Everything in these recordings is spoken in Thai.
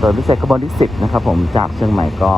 โดยพิเศษขบวนที่ 10 นะครับผมจากเชียงใหม่ก็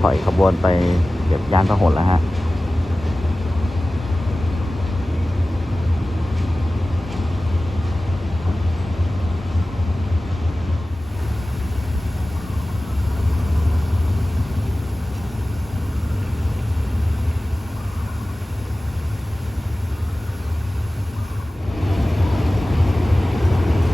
ถอยขบวนไปเก็บยานพหลแล้วฮะ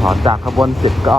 ถอนจากขบวนสิบก็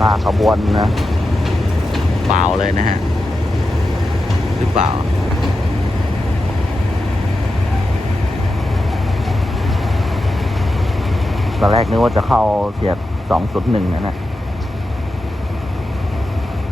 ลากขบวนนะเปล่าเลยนะฮะ หรือเปล่าตอนแรกนึกว่าจะเข้าเสียดสองศูนย์หนึ่งนะนะ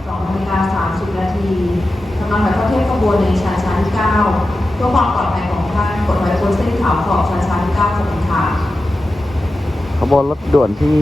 สองนาฬิกาสามสิบนาทีกำลังถอยเข้าเทียบขบวนในชานชาที่เก้าเพื่อความปลอดภัยของท่านกดไว้บนเส้นขาวขอบชานชาที่เก้าขอบคุณค่ะ ข บวนรถด่วนที่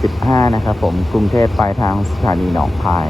75 นะครับผมกรุงเทพปลายทางสถานีหนองพาย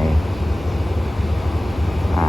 อ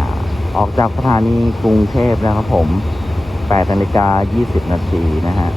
ออกจากสถานีกรุงเทพนะครับผม8นาฬิกา 20 นาทีนะฮะ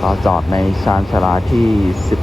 ก็จอดในชานชาลาที่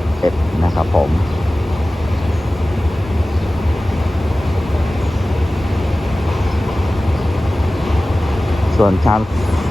11 นะครับผมส่วนชาน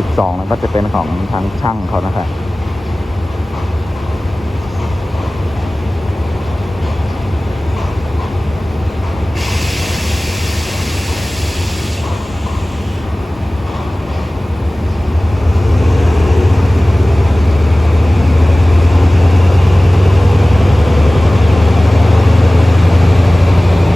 12นั้วก็จะเป็นของทางช่างเขานะครับ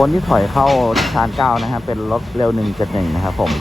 วนที่ถอยเข้าชานเก้านะครับเป็นรถเร็ว171นะครับผม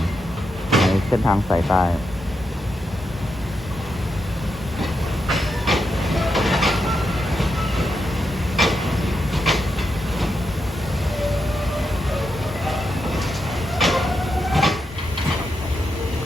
ในเส้นทางสายใต้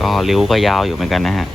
ก็ริ้วก็ยาวอยู่เหมือนกันนะฮะ171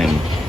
อ่า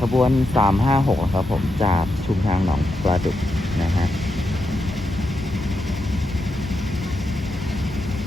ขบวน 356 ครับผมจากชุมทางหนองปลาดุกนะฮะ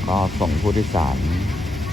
ก็ส่งผู้โดยสาร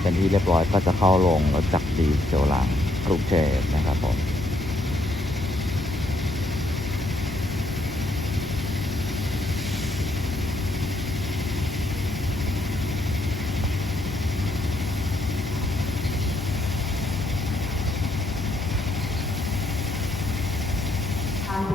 เป็นที่เรียบร้อยก็จะเข้าลงรถจักรดีเจลางกรุงเทพนะครับผม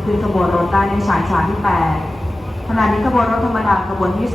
ขึ้นขบวนรถได้ในชานชาที่ 8 ขณะนี้ขบวนรถธรรมดาขบวนที่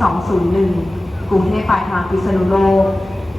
201 กรุงเทพปลายทางพิษณุโลก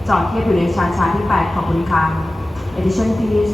จอดเทียบอยู่ในชานชาที่ 8 ขอบคุณค่ะ Addition please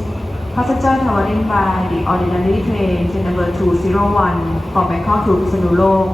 Passenger traveling by the ordinary train train number 201 from Bangkok to พิษณุโลก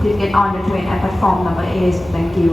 Please get on the train at platform number 8 Thank you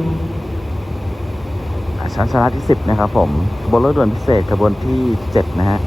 อ่าชั้นชาลาที่ 10 นะครับผมขบวนรถด่วนพิเศษขบวนที่ 7 นะฮะ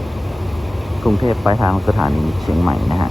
กรุงเทพไปทางสถานีเชียงใหม่นะฮะ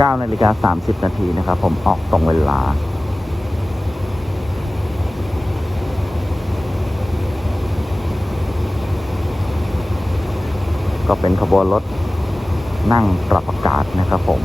9นาฬิกา30 นาทีนะครับ ผมออกตรงเวลา ก็เป็นขบวนรถนั่งปรับอากาศนะครับผม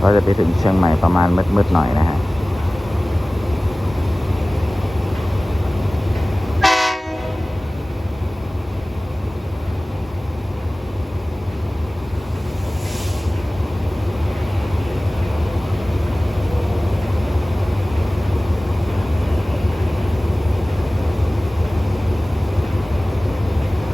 ก็จะไปถึงเชียงใหม่ประมาณมืดๆหน่อยนะฮะ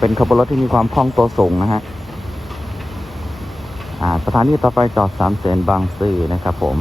เป็นขบวนรถที่มีความคล่องตัวสูงนะฮะสถานีต่อไปจอดสามเสนบางซื่อนะครับผม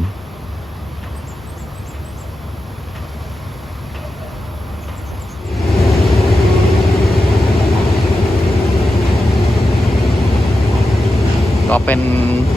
ก็เป็น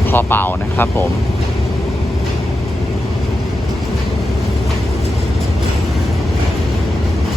คอเป่านะครับผม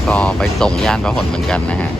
ก็ไปส่งย่านพระหลเหมือนกันนะฮะ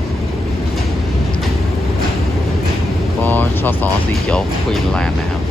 สสสีเขียวควีนแลนด์นะครับ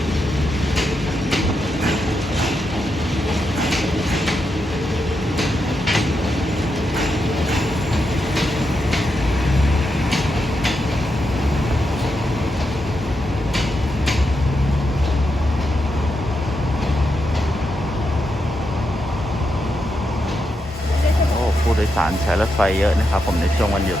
สารใช้รถไฟเยอะนะครับ ผมในช่วงวันหยุด